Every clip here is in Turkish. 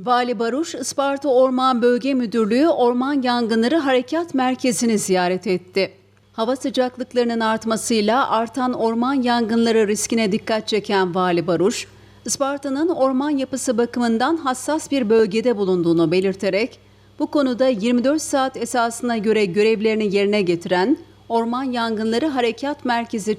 Vali Baruş, Isparta Orman Bölge Müdürlüğü Orman Yangınları Harekat Merkezi'ni ziyaret etti. Hava sıcaklıklarının artmasıyla artan orman yangınları riskine dikkat çeken Vali Baruş, Isparta'nın orman yapısı bakımından hassas bir bölgede bulunduğunu belirterek, bu konuda 24 saat esasına göre görevlerini yerine getiren Orman Yangınları Harekat Merkezi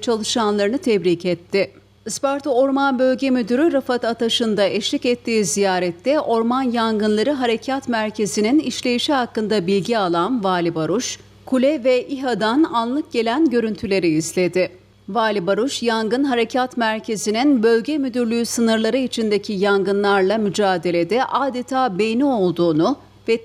çalışanlarını tebrik etti. Isparta Orman Bölge Müdürü Rıfat Ataş'ın da eşlik ettiği ziyarette Orman Yangınları Harekat Merkezi'nin işleyişi hakkında bilgi alan Vali Baruş, Kule ve İHA'dan anlık gelen görüntüleri izledi. Vali Baruş, Yangın Harekat Merkezi'nin bölge müdürlüğü sınırları içindeki yangınlarla mücadelede adeta beyni olduğunu ve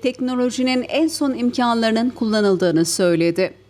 teknolojinin en son imkanlarının kullanıldığını söyledi.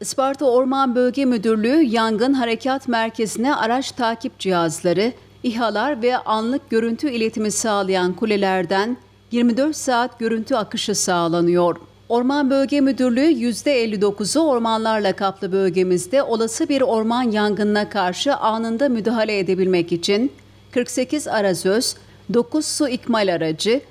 Isparta Orman Bölge Müdürlüğü Yangın Harekat Merkezi'ne araç takip cihazları, İHA'lar ve anlık görüntü iletimi sağlayan kulelerden 24 saat görüntü akışı sağlanıyor. Orman Bölge Müdürlüğü %59'u ormanlarla kaplı bölgemizde olası bir orman yangınına karşı anında müdahale edebilmek için 48 arazöz, 9 su ikmal aracı,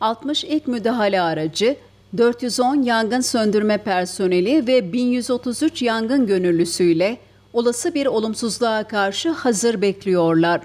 60 ilk müdahale aracı, 410 yangın söndürme personeli ve 1133 yangın gönüllüsüyle olası bir olumsuzluğa karşı hazır bekliyorlar.